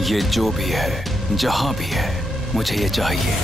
ये जो भी है जहाँ भी है मुझे ये चाहिए।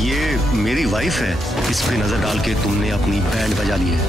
ये मेरी वाइफ है। इस पे नज़र डाल के तुमने अपनी बैंड बजा ली है।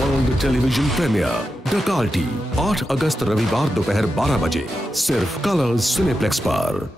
वर्ल्ड टेलीविज़न प्रीमियर डकाल्टी 8 अगस्त रविवार दोपहर 12 बजे सिर्फ़ कलर्स सिनेप्लेक्स पर।